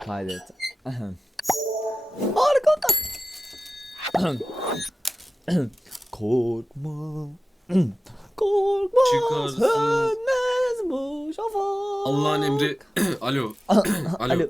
Kaydet. Arkada. Korkma. Korkma. Çıkarsın. Sönmez bu şafak. Allah'ın emri. Alo. Alo. Alo. Alo.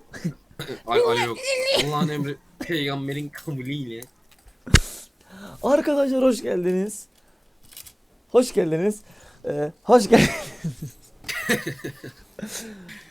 Alo yok. Allah'ın emri peygamberin kabulüyle. Arkadaşlar hoş geldiniz. Hoş geldiniz. Ee, hoş geldiniz.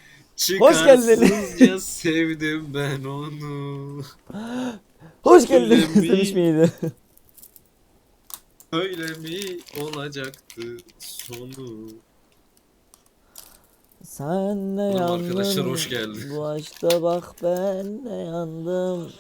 Hoş geldin. Sevdim ben onu. Hoş geldiniz Öyle mi? demiş miydi? Öyle mi olacaktı sonu? Sen Oğlum yandın. arkadaşlar hoş geldin. Bu aşkta bak ben de yandım.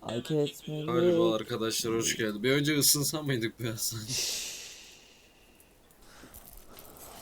Hak etmedik. Galiba arkadaşlar hoş geldi. Bir önce ısınsam mıydık Hasan?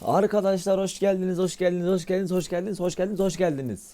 Arkadaşlar hoş geldiniz, hoş geldiniz, hoş geldiniz, hoş geldiniz, hoş geldiniz, hoş geldiniz.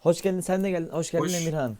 Hoş geldin, sen de geldin. Hoş geldin Hoş. Emirhan.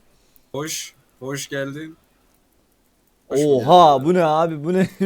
Hoş. Hoş geldin. Hoş Oha, geldin? bu ne abi, bu ne?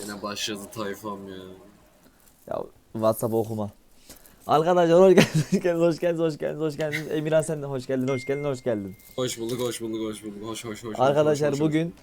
Yine başladı tayfam ya. ya WhatsApp okuma. Arkadaşlar hoş geldiniz, hoş geldiniz, hoş geldiniz, hoş geldiniz, hoş geldiniz. Emirhan sen de hoş geldin, hoş geldin, hoş geldin. Hoş bulduk, hoş bulduk, hoş bulduk. Hoş hoş hoş. Arkadaşlar hoş, hoş. bugün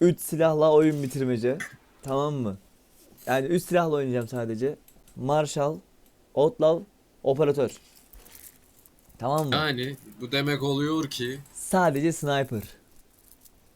3 silahla oyun bitirmece. Tamam mı? Yani 3 silahla oynayacağım sadece. Marshall, Outlaw, Operatör. Tamam mı? Yani bu demek oluyor ki Sadece sniper.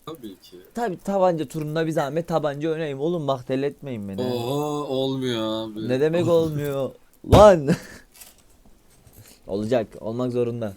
tabii ki. Tabi tabanca turunda bir zahmet tabanca oynayayım. Oğlum bak deletmeyin beni. Oha olmuyor abi. Ne demek olmuyor? Lan. Olacak. Olmak zorunda.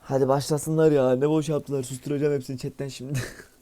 Hadi başlasınlar ya. Ne boş yaptılar. Susturacağım hepsini chatten şimdi.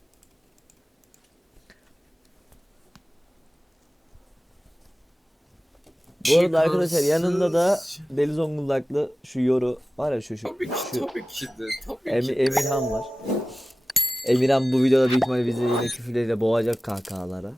Bu arada arkadaşlar yanında da Deli Zonguldaklı şu yoru var ya şu şu. Tabii ki, şu tabii ki de, tabii Emi- ki de. Emirhan var. Emirhan bu videoda büyük ihtimalle bizi yine küfürleriyle boğacak kahkahalara.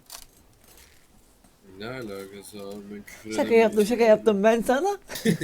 Ne alakası abi ben küfür Şaka edemeyeceğim. yaptım şaka yaptım ben sana.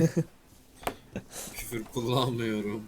Küfür kullanmıyorum.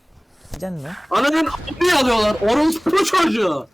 Can mı? Ananın a**ını alıyorlar orospu çocuğu.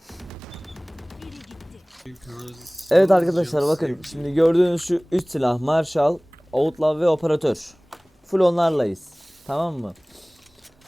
Evet arkadaşlar bakın şimdi gördüğünüz şu 3 silah Marshall, Outlaw ve Operatör. Full onlarlayız. Tamam mı?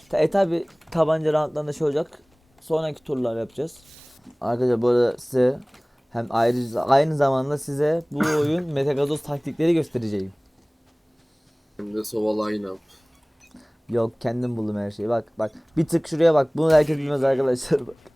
Ta, e tabi tabanca roundlarında şey olacak. Sonraki turlar yapacağız. Arkadaşlar bu arada size hem ayrıca aynı zamanda size bu oyun metagazoz taktikleri göstereceğim. Hem de sova line up. Yok kendim buldum her şeyi. Bak bak bir tık şuraya bak. Bunu herkes bilmez arkadaşlar bak.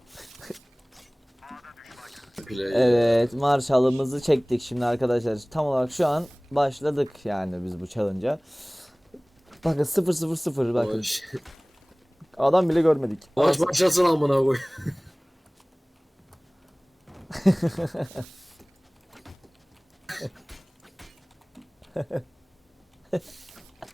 Play. Evet Marshall'ımızı çektik şimdi arkadaşlar. Tam olarak şu an başladık yani biz bu challenge'a. Bakın 0 0 0 bakın. Baş. Adam bile görmedik. Baş başlasın amına koy.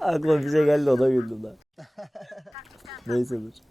Aklıma bir şey geldi ona güldüm ben. Neyse dur.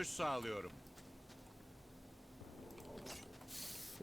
Görüş sağlıyorum.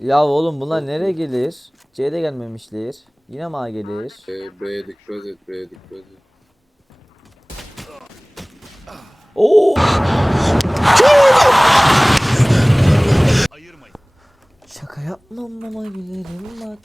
Ya oğlum bunlar nereye gelir? C'de gelmemişler. Yine mi A gelir? e, B'ye dikkat et, B'ye dikkat et. Oo! Ayırmayın. Şaka yapmam ama gülerim bak.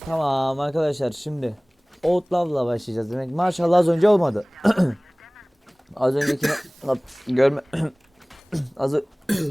Tamam arkadaşlar şimdi Outlaw'la başlayacağız demek. Maşallah az önce olmadı. az öncekine Hop, görme. az ö-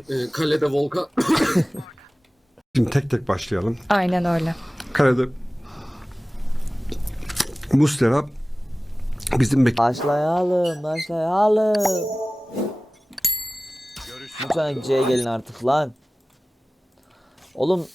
E, kalede Volkan. Şimdi tek tek başlayalım. Aynen öyle. Kalede Muslera bizim bek başlayalım, başlayalım. Lütfen C'ye gelin artık lan. Oğlum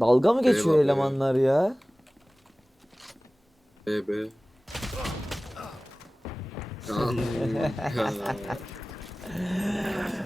dalga mı geçiyor Eyvallah, elemanlar ya? B, B.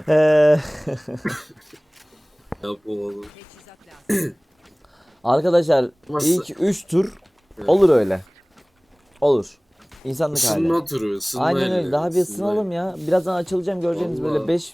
Oğlum. Arkadaşlar Nasıl? ilk 3 tur Evet. olur öyle. Olur. İnsanlık hali. Isınma turu, ısınma Aynen eli, öyle. Daha bir ısınma ısınalım ya. Birazdan açılacağım göreceğiniz böyle Vallahi. 5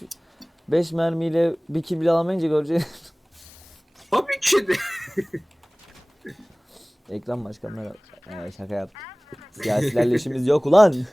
5 mermiyle bir kill bile alamayınca göreceğiniz. Tabii ki de. Ekran baş kamera. Ee, şaka yaptım. Siyasilerle işimiz yok ulan.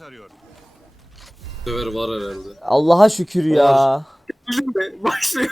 Bu sefer var herhalde. Allah'a şükür ya. Bizim de başlıyor.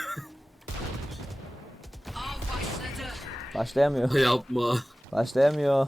Başlayamıyor. Yapma. Başlayamıyor.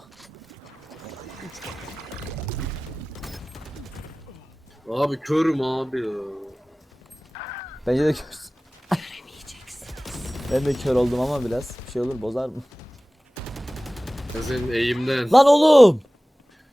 Abi körüm abi ya. Bence de körsün. ben de kör oldum ama biraz. Bir şey olur bozar mı? Ya senin eğimden. Lan oğlum!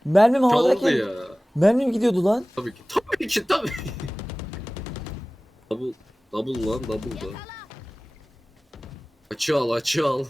Mermim oldu havadayken ya? Mermim gidiyordu lan. Tabii ki. Tabii ki tabii. double. Double lan double da. Açı al açı al.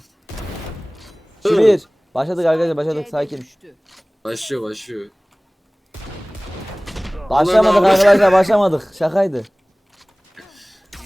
Şu bir. Başladık arkadaşlar başladık sakin. Başlıyor başlıyor. Başlamadık arkadaşlar başlamadık. Şakaydı.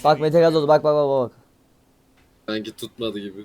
Bak Mete gaz oldu bak bak bak bak. Sanki tutmadı gibi.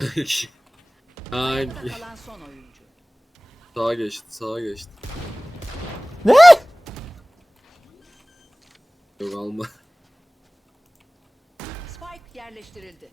Hangi? kalan son oyuncu. Sağa geçti sağa geçti. Ne? Yok alma. Spike yerleştirildi.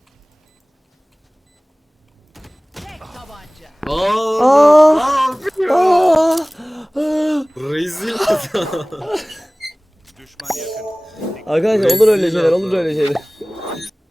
Tek tabanca. Aa, Aa! ne yapıyor? Aa! Rezil adam. Düşman yakın. Arkadaşlar olur öyle şeyler olur öyle şeyler.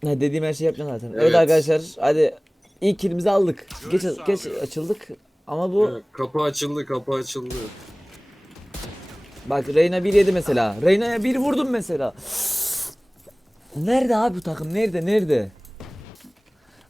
Ha, dediğim her şeyi yapacaksın zaten. Evet. Evet. arkadaşlar hadi ilk kilimizi aldık. Geç, geç açıldık ama bu Kapı açıldı kapı açıldı. Bak Reyna 1 yedi mesela. Reyna'ya 1 vurdum mesela. Nerede abi bu takım? Nerede? Nerede?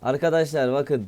Arkadaşlar bakın.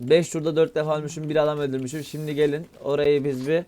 5 turda 4 defa ölmüşüm, bir adam öldürmüşüm. Şimdi gelin orayı biz bir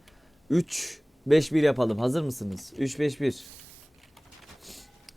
3 5 1 yapalım. Hazır mısınız? 3 5 1.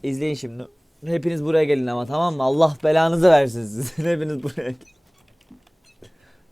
İzleyin şimdi. Hepiniz buraya gelin ama tamam mı? Allah belanızı versin sizin. Hepiniz buraya. gelin.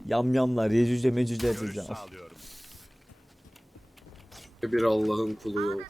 Yamyamlar, yecüce mecüce yapacağım. Bir Allah'ın kulu yok.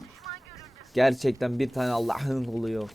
Gerçekten bir tane Allah'ın kulu yok.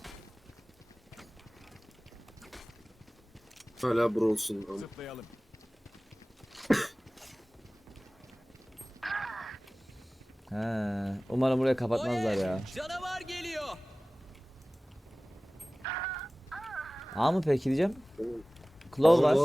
Hala brolsun ama. Zıplayalım. He, umarım buraya kapatmazlar ya. Canavar geliyor. A mı peki diyeceğim? Claw var.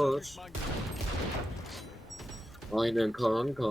Aynen kanka.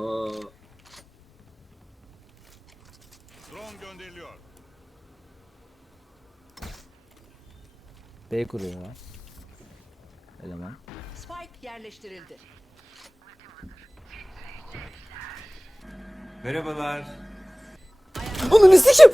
Drone gönderiliyor. B kuruyor ya. Eleman. Spike yerleştirildi. Onu sikim.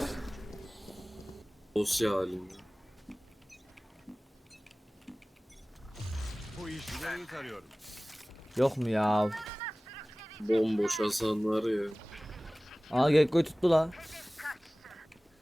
Dosya halinde. Bu iş ileriyi tarıyorum. Yok mu ya? Bomboş Hasanlar ya. Aa Gekko'yu tuttu la.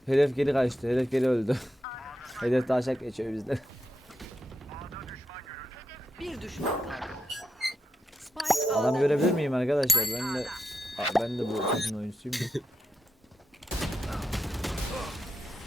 Hedef geri kaçtı. Hedef geri öldü. Hedef daha aşağı geçiyor bizde. Bir düşman kaldı. Spike Adam görebilir miyim arkadaşlar? Ben de Aa, ben de bu takımın oyuncusuyum.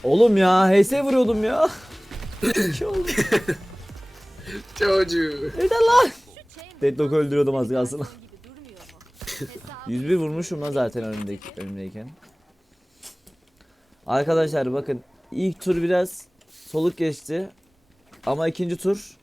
Oğlum ya HS vuruyordum ya. şey oldu. Çocuğu. Neden lan? Deadlock öldürüyordum az kalsın. 101 vurmuşum lan zaten önümdeki, önümdeyken. Arkadaşlar bakın ilk tur biraz soluk geçti. Ama ikinci tur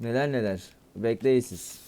neler neler. Bekleyin siz.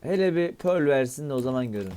Hele bir Pearl versin de o zaman görün.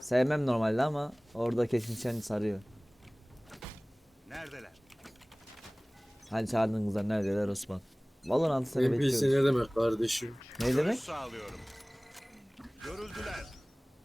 Sevmem normalde ama orada kesin sarıyor. Neredeler? Hani çağırdığın kızlar neredeler Osman? Valorant'ı seni NPC bekliyoruz. ne demek kardeşim? Ne Görüş demek? sağlıyorum. Görüldüler.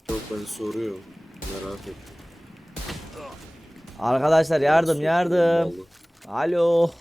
Yok ben soruyorum. Merak ettim. Arkadaşlar yardım yardım. Alo.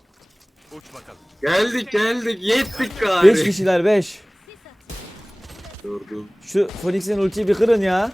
Uç bakalım. Geldik geldik yettik gari. 5 kişiler 5. Gördüm. Şu Phoenix'in ultiyi bir kırın ya.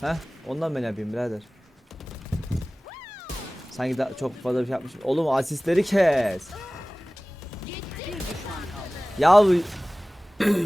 Heh, ondan ben yapayım birader. Sanki daha çok fazla bir şey yapmışım. Oğlum asistleri kes. Bir düşman kaldı. Ya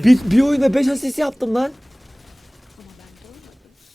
bir, bir oyunda 5 asist yaptım lan.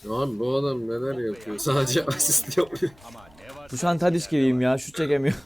Abi bu adam neler yapıyor? Sadece asist yapıyor. Ama? Bu şu an Tadiş gibiyim ya. Şut çekemiyor.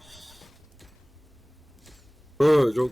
Hı, çok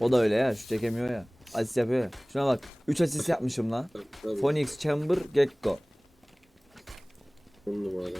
O da öyle ya. Şut çekemiyor ya. Asist yapıyor ya. Şuna bak. 3 asist yapmışım lan. Tabii, Phoenix, Chamber, Gekko. on numara.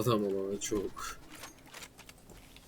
Adam ama çok.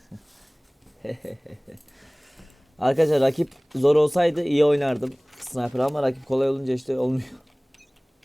Arkadaşlar rakip zor olsaydı iyi oynardım. Sniper ama rakip kolay olunca işte olmuyor.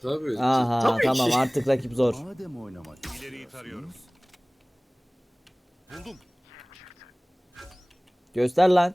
Tabii. Aha tabii tamam ki. artık rakip zor. İleriyi tarıyorum. Buldum. Göster lan.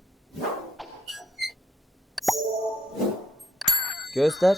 Göster.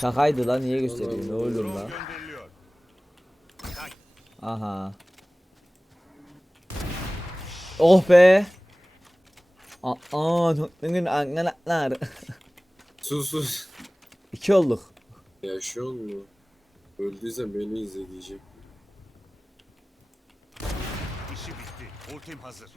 Şakaydı lan niye gösteriyor? Ne oğlum lan? Aha. Oh be. Aa, bugün anganaklar. Sus sus. İki olduk. Yaşıyor mu? Öldüyse beni izle diyecek. Ultim hazır.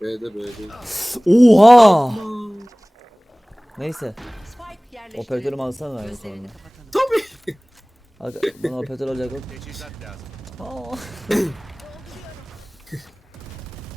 B'de B'de. Oha. Neyse. Spike yerleştirildi. Operatörümü alsana ben sonra. Gözlerini kapatalım. Hadi bana operatör olacak o. Teçhizat lazım.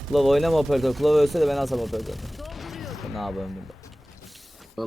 Klov oynama operatör. Klov ölse de ben alsam operatör. Ne yapayım burada?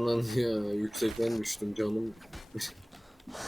Anan ya yüksekten düştüm canım.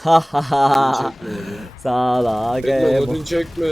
Ha ha ha. Çekme onu. Salak. Çekme e, bu- Odin çekme.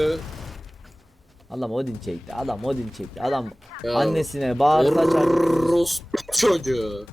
Adam Odin çekti. Adam Odin çekti. Adam Ya, annesine bağırsa çarptı. Çocuğu.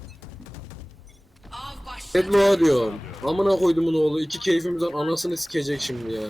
O diyorum. Amına koydumun oğlu. iki keyfimizden anasını sikecek şimdi ya.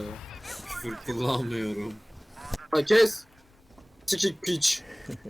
Küfür kullanmıyorum. Ha kes. Sikik piç.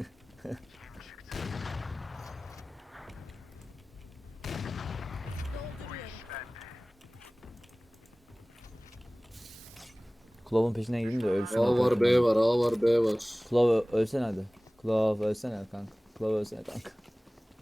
Klov'un peşinden gideyim de ölsün. A var. B var A var B var. Klov ö- ölsene hadi. Klov ölsene kanka. Klov ölsene kanka.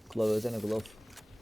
Klov ölsene Klov.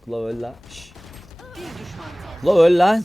Klov öl lan. Şşş. Bir düşman kaldı. Klov öl lan.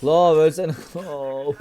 Klov ölsene Klov.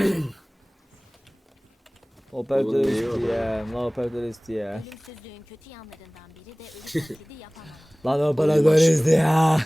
Operatör isteyem. Lan operatör isteyem. Ölümsüzlüğün kötü yanlarından biri de ölüm taklidi yapamam. Lan operatör isteyem.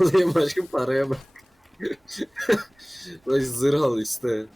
Alayım aşkım paraya bak. Lan zırh al işte.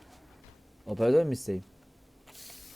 Operatör mü isteyeyim?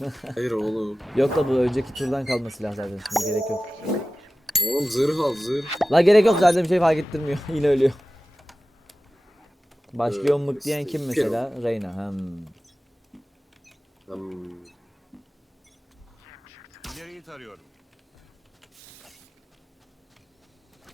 Hayır oğlum. Yok da bu önceki turdan kalma silah zaten şimdi gerek yok. Oğlum zırh al zırh. La gerek yok zaten bir şey fark ettirmiyor. Yine ölüyor. Başlıyor Ee, diyen kim mesela? Reyna. Hmm. Hmm. İleriyi tarıyorum.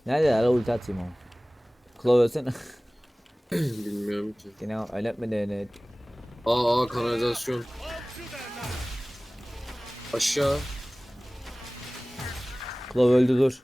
Nerede ya? Ulti atayım o. Klov ölsene. Bilmiyorum ki. Yine oynatma ne Aa aa kanalizasyon. Aşağı. Klov öldü dur.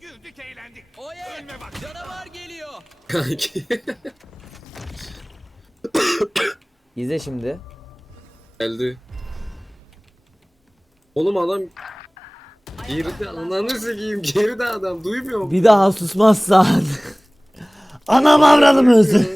Güldük eğlendik. Kanki. İzle şimdi. Geldi. Oğlum adam Geride ananı sikeyim geride adam duymuyor mu? Bir daha susmazsan. Anam avradım. Keseder.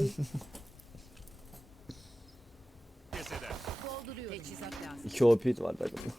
Dolduruyorum. Teçhizat lazım. İki OP var takımda.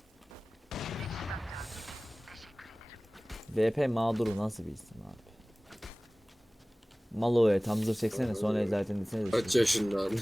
VP mağduru nasıl bir isim abi? Malo'ya tam zırh çeksene sonra eczayetin desene. Kaç yaşında abi?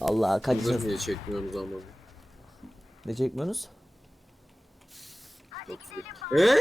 Allah kaç Zırh yaşında. niye çekmiyoruz ama? Ne çekmiyorsunuz? Eee?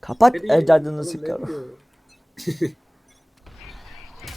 Kapat ecdadını sıkıyorum.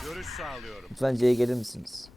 Görüş sağlıyorum. Lütfen C'ye gelir misiniz?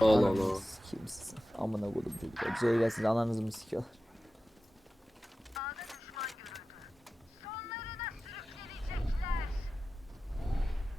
Allah Allah. sizi. Amına koydum çocuklar. C'ye gelsin ananızı mı sikiyorlar?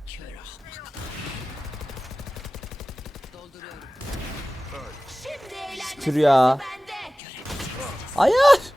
Kör ahmaklar. Dolduruyorum. Şükür ya. Hayır.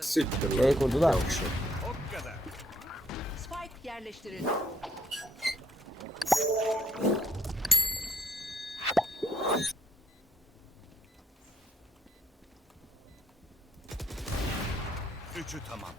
Siktir lan. C kurdular. Spike yerleştirildi. Üçü tamam.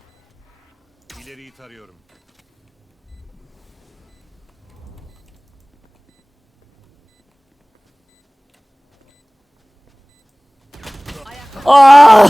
İleriyi tarıyorum. Aa!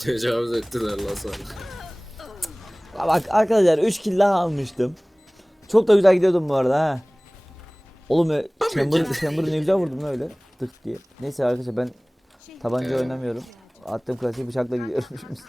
Tecavüz ettiler lan sana. Ya bak arkadaşlar 3 kill daha almıştım. Çok da güzel gidiyordum bu arada ha. Oğlum e, Chamber, Chamber'ı ne güzel vurdum lan öyle. Tık diye. Neyse arkadaşlar ben tabanca Ee. oynamıyorum. Attığım klasik bıçakla gidiyorum şimdi.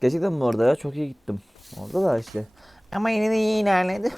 Gerçekten bu arada ya çok iyi gittim. Orada da işte. Ama yine de iyi ilerledi.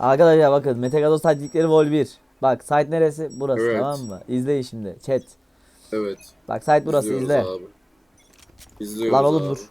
Arkadaşlar bakın Metagados taktikleri vol 1. Bak site neresi? Burası Evet. tamam mı? İzleyin şimdi. Chat. Evet. Bak site burası izliyoruz izle. Abi. İzliyoruz Lan oğlum abi. dur.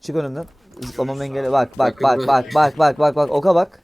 Çık önümden. Zıplamam engeli. Bak bak bak bak bak bak bak bak oka bak.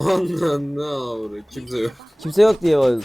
Anan ne avru kimse yok. Kimse yok diye o.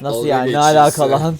Nasıl Dalga yani? Ne alaka lan?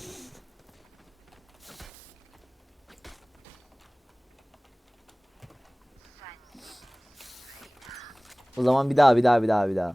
O zaman bir daha bir daha bir daha bir daha.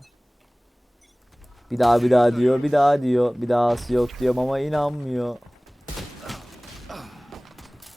Bir daha bir daha diyor, bir daha diyor, bir dahası yok diyorum ama inanmıyor.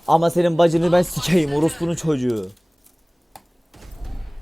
Ama senin bacını ben sikeyim orospunun çocuğu.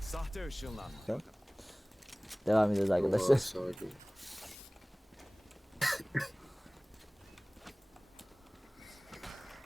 Sahte ışınlanma. Devam ediyoruz arkadaşlar.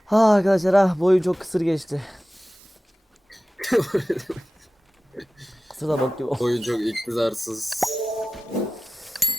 Ha arkadaşlar ah bu oyun çok kısır geçti. bok gibi. Oyun çok iktidarsız.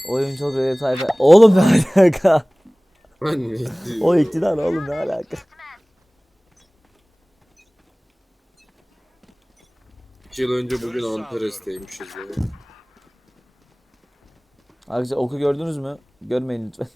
Oyun çok öyle sayfa. Oğlum ne alaka? Ben diyorum? O iktidar oğlum ne alaka? İki yıl önce bugün Antares'teymişiz ya. Arkadaşlar oku gördünüz mü? Görmeyin lütfen.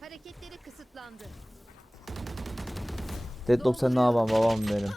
Hareketleri kısıtlandı. Deadlock sen ne yapan babam benim. Spike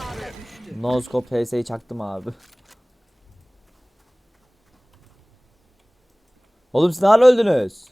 A'da düştü. No scope HS'yi çaktım abi. Oğlum siz ne hal öldünüz?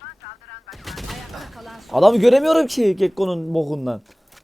Ayakta kalan son Adamı göremiyorum ki Gekko'nun bokundan.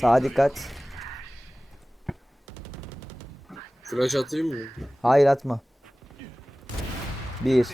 Sağa dikkat. Flash atayım mı? Hayır atma. Bir.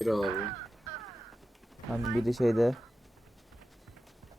Bir abi. Hem biri şeyde.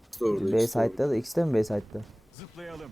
İkisi de orada. B ikisi de orada. site'da da ikisi de mi B site'da? Zıplayalım.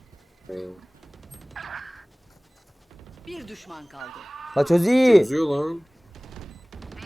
Bir düşman kaldı. La çözü. Çözüyor lan.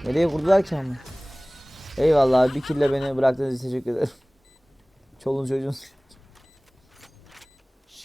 Nereye kurdular ki ama? Eyvallah bir kille beni bıraktığınız için teşekkür ederim. Çoluğun çocuğun.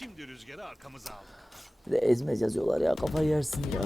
Şimdi rüzgarı arkamıza aldık. Bir de ezmez yazıyorlar ya kafayı yersin ya.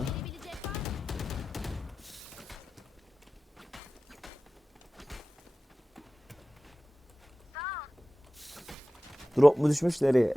Drop mu düşmüş nereye?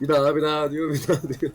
Bir daha bir daha diyor bir daha diyor.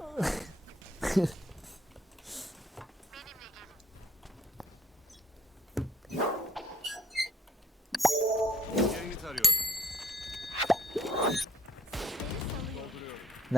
İleriyi tarıyorum.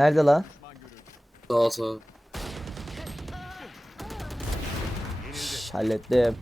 Nerede la? Sağ sağ. Şş, hallettim.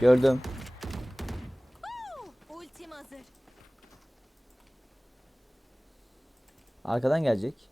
Gördüm. Ultim hazır. Arkadan gelecek.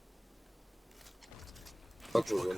Bak o zaman.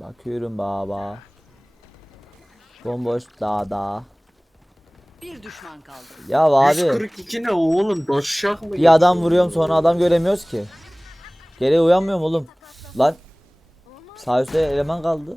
Bakıyorum baba. Bomboş dağda. Bir düşman kaldı. Ya abi 142 ne oğlum? Doşak mı? bir adam vuruyorum sonra adam göremiyoruz ki. Geri uyanmıyorum oğlum. Lan sağ üstte eleman kaldı.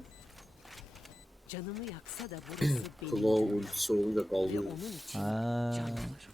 Canımı yaksa da burası benim. Claw ultisi olunca Ve kaldı. onun için Ha. can var.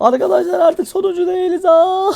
Arkadaşlar artık sonuncu değiliz ha.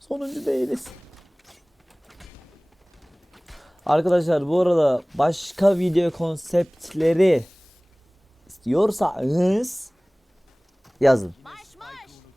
Sonuncu değiliz. Arkadaşlar bu arada başka video konseptleri istiyorsanız yazın.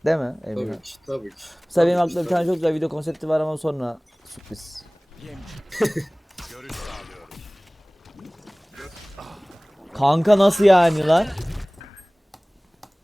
Değil mi Emine? Tabii ki tabii ki. Mesela benim aklımda bir tane çok güzel video konsepti var ama sonra sürpriz. Kanka nasıl yani lan?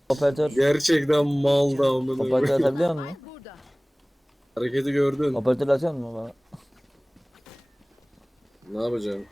Operatör. Gerçekten mal da amına operatör koyayım. atabiliyor musun? Hareketi gördün. Operatör atıyor musun bana? Ne yapacağım?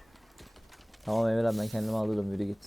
Tamam Emirhan ben kendimi alırım yürü git.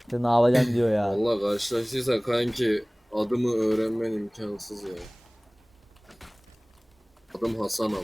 İşte ne yapacaksın diyor ya. Valla karşılaştıysa kanki adımı öğrenmen imkansız ya. Adım Hasan ama.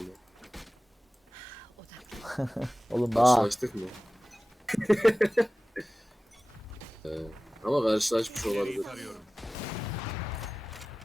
Oğlum bak. Karşılaştık mı? Ee, ama karşılaşmış olabilir. tarıyorum.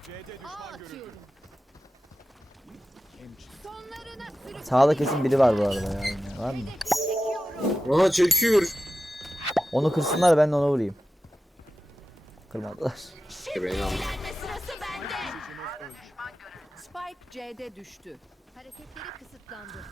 C'de A düşman görüldü. atıyorum. Sonlarına sürüp Sağda kesin biri var bu arada ya. yine. Var mı? çekiyorum. Aha çekiyor. Onu kırsınlar ben de ona vurayım. Kırmadılar. Beni aldı. Spike C'de düştü. Hareketleri kısıtlandı.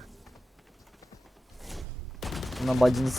Bundan bacını.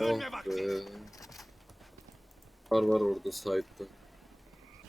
Dolduruyorum. Oh be. Var var orada side'da.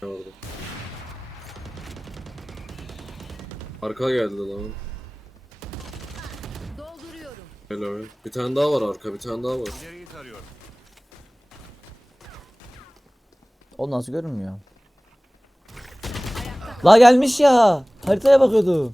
Ne orada? Arka geldi lan. Dolduruyorum. Helal. Bir tane daha var arka, bir tane daha var. İleriyi tarıyorum. O nasıl görünmüyor? La gelmiş ya. Haritaya bakıyordu.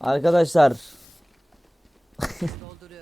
Arkadaşlar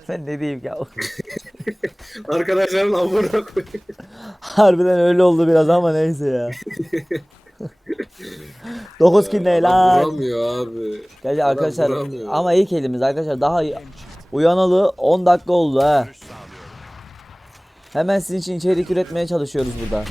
ben ne diyeyim ya. Arkadaşların amına koyayım. Harbiden öyle oldu biraz ama neyse ya. 9 kill ne lan? Vuramıyor abi. Gerçi arkadaşlar vuramıyor. ama ilk elimiz arkadaşlar daha iyi- uyanalı 10 dakika oldu ha. Hemen sizin için içerik üretmeye çalışıyoruz burada.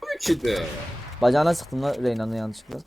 Tabii ki de. Bacağına sıktım lan Reyna'nın yanlışlıkla.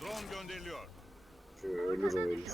Drone gönderiliyor. Şu Ölür o ölür.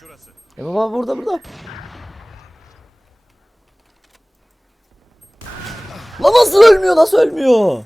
Şurası. E baba burada burada. Lan nasıl ölmüyor nasıl ölmüyor?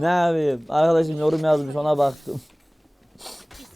Ne yapayım? Arkadaşım yorum yazmış ona baktım.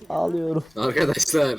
Ağlıyorum. Arkadaşlar.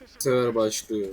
Bu sefer başlıyor.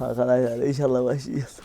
Arkadaşlar inşallah başlayacağız.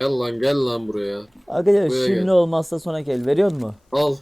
Gel lan gel lan buraya. Arkadaşlar Buraya şimdi gel. olmazsa sonraki el veriyor mu? Al.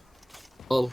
Al.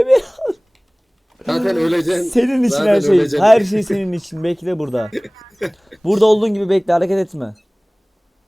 Emir, Zaten öleceksin. senin için Zaten her şey. öleceksin. Her şey senin için. Bekle burada. Burada olduğun gibi bekle hareket etme.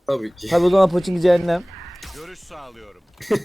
Tabii ki. Tabi o zaman poçinki cehennem. Görüş sağlıyorum.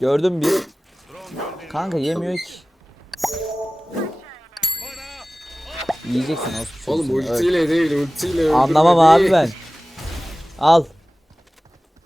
Gördüm bir. Kanka yemiyor ki. Yiyeceksin az Oğlum ultiyle değil ultiyle öldürme Anlamam abi değil. ben. Al.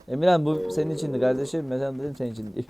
Emirhan bu senin içindi kardeşim. Mesela dedim senin için değil.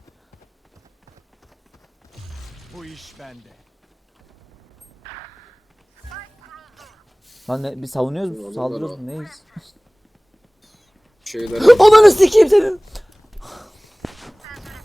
Bu iş bende. Lan ne, biz savunuyoruz mu? Saldırıyoruz mu? Neyiz? Şeyler. Ananı sikeyim senin.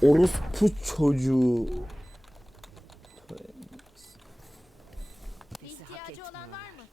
Orospu çocuğu. Bir ihtiyacı olan var mı?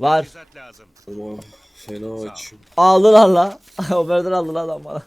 Var. Teçhizat lazım. Ama fena aç. Aldılar la. Operatör aldılar lan bana.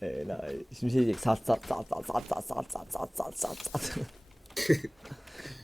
Helal. Şimdi şey diyecek. Sat sat sat sat sat sat sat sat sat sat sat.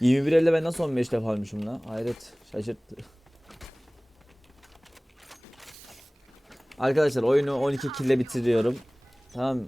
21 elde ben nasıl 15 defa almışım lan? Hayret. Şaşırttı. Arkadaşlar oyunu 12 kille bitiriyorum. Tamam.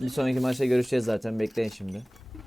Bir sonraki maçta görüşeceğiz zaten. Bekleyin şimdi.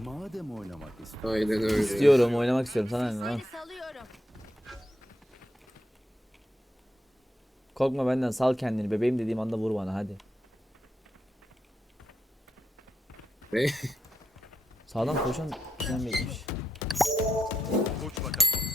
Madem oynamak istiyorsun. Aynen öyle. İstiyorum, oynamak istiyorum. Sana ne lan? Korkma benden sal kendini. Bebeğim dediğim anda vur bana hadi. Ne? Sağdan koşan sen bekmiş. Uç bakalım.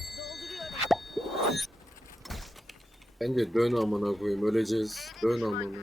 Bence dön amına koyayım öleceğiz. Dön amına.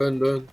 Dön dön.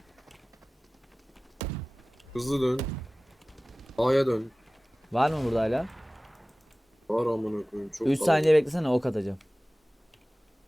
Hızlı dön. A'ya dön. Var mı burada hala? Var amına koyayım. Çok 3 saniye beklesene ok atacağım.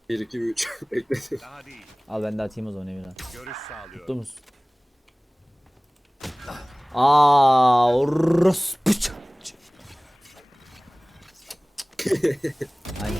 1 2 3 bekledim. Daha değil. Al ben de atayım o zaman Emirhan. Görüş sağlıyorum. Mutlu musun? Aa, orospu. Aynen.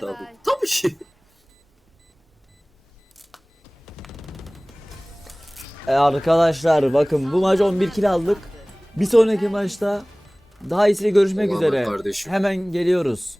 Tabii. Tabii ki. E arkadaşlar bakın bu maç 11 kill aldık. Bir sonraki maçta daha iyisiyle görüşmek Allah'ım üzere. kardeşim. Hemen geliyoruz.